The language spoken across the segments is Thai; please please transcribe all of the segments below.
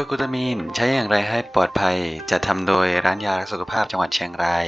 อร์กูตามีนใช้อย่างไรให้ปลอดภัยจะทำโดยร้านยารักสุขภาพจังหวัดเชียงราย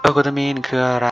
เออร์กูตามีนคืออะไร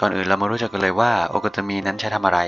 ก่อนอื่นเรามารู้จักกันเลยว่าโอกูตามีนนั้นใช้ทำอะไร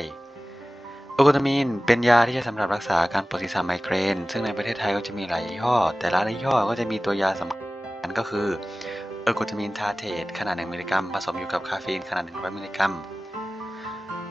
โอกูตามีนเป็นยาที่ใช้สำหรับรักษาอาการปวดศีรษะไมเกรน ซึ่งในประเทศไทยก็จะมีหลายยี่ห้อ แต่ละยี่ห้อก็จะมีตัวยาสำคัญก็คือเออร์กูตามีนทาเทตขนาด 1 มิลลิกรัมผสมอยู่กับคาเฟอีนขนาด 100 มิลลิกรัม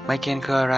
ไมเกรนคืออะไร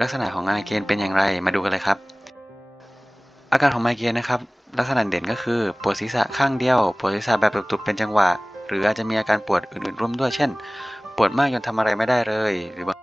ลักษณะของไมเกรนเป็นอย่างไรมาดูกันเลยครับ อาการของไมเกรนนะครับ ลักษณะเด่นก็คือปวดศีรษะข้างเดียว ปวดศีรษะแบบตุบๆเป็นจังหวะ หรืออาจจะมีอาการปวดอื่นๆร่วมด้วย เช่น ปวดมากจนทำอะไรไม่ได้เลย หรือบาง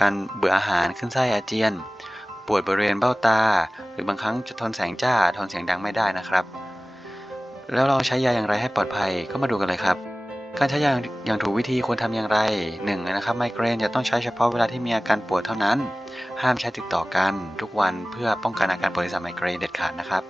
การเบื่ออาหารขึ้นไส้อาเจียน ปวดบริเวณเบ้าตา หรือบางครั้งจะทนแสงจ้า ทนเสียงดังไม่ได้นะครับ แล้วเราใช้ยาอย่างไรให้ปลอดภัยก็มาดูกันเลยครับ การใช้ยาอย่างถูกวิธีควรทำอย่างไรหนึ่งนะครับไมเกรนจะต้องใช้เฉพาะเวลาที่มีอาการปวดเท่านั้น ห้ามใช้ติดต่อกันทุกวันเพื่อป้องกันอาการปวดศีรษะไมเกรนเด็ดขาดนะครับ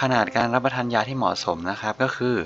ขนาดการรับประทานยาที่เหมาะสมนะครับ ก็คือ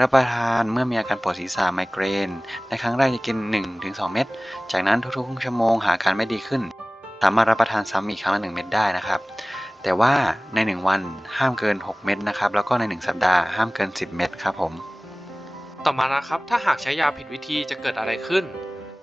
รับประทานเมื่อมีอาการปวดศีรษะไมเกรน ในครั้งแรกจะกิน 1-2 เม็ดจากนั้นทุกๆชั่วโมงหาอาการไม่ดีขึ้น สามารถรับประทานซ้ำอีกครั้งละ1เม็ดได้นะครับแต่ว่าใน 1 วันห้ามเกิน 6 เม็ดนะครับ แล้วก็ใน 1 สัปดาห์ห้ามเกิน 10 เม็ดครับผม ต่อมานะครับ ถ้าหากใช้ยาผิดวิธีจะเกิดอะไรขึ้น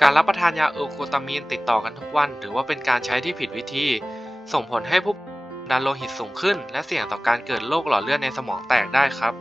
การรับประทานยาเออโกตามีนติดต่อกันทุกวัน ถือว่าเป็นการใช้ที่ผิดวิธี ส่งผลให้ผู้ดันโลหิตสูงขึ้น และเสี่ยงต่อการเกิดโรคหลอดเลือดในสมองแตกได้ครับ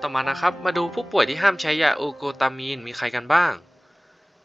ต่อมานะครับมาดูผู้ป่วยที่ห้ามใช้ยาเออโกตามีนมีใครกันบ้าง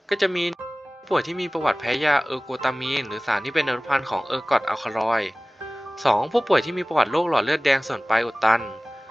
ก็จะมีผู้ป่วยที่มีประวัติแพ้ยาเออร์โกตามีน หรือสารที่เป็นอนุพันธ์ของเออร์กอตอัลคาลอย 2. ผู้ป่วยที่มีประวัติโรคหลอดเลือดแดงส่วนปลายอุดตัน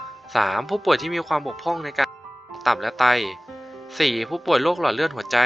3. ผู้ป่วยที่มีความบกพร่องในการตับและไต 4. ผู้ป่วยโรคหลอดเลือดหัวใจ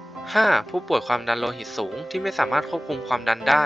5. ผู้ป่วยความดันโลหิตสูงที่ไม่สามารถควบคุมความดันได้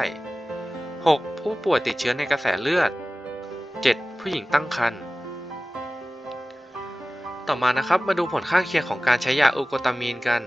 6. ผู้ป่วยติดเชื้อในกระแสเลือด 7. ผู้หญิงตั้งครรภ์ต่อมานะครับมาดูผลข้างเคียงของการใช้ยาอูโกตามีนกัน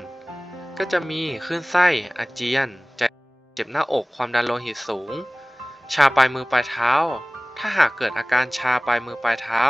ก็จะมีคลื่นไส้ อาเจียนใจเจ็บหน้าอกความดันโลหิตสูง ชาปลายมือปลายเท้า ถ้าหากเกิดอาการชาปลายมือปลายเท้า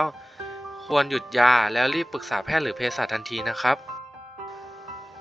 ควรหยุดยาแล้วรีบปรึกษาแพทย์หรือเภสัชทันทีนะครับ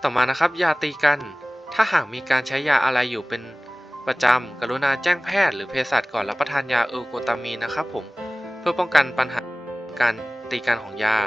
ต่อมานะครับ ยาตีกัน ถ้าหากมีการใช้ยาอะไรอยู่เป็นประจำ กรุณาแจ้งแพทย์หรือเภสัชก่อนรับประทานยาเอโกตามีนนะครับผม เพื่อป้องกันปัญหาการตีกันของยา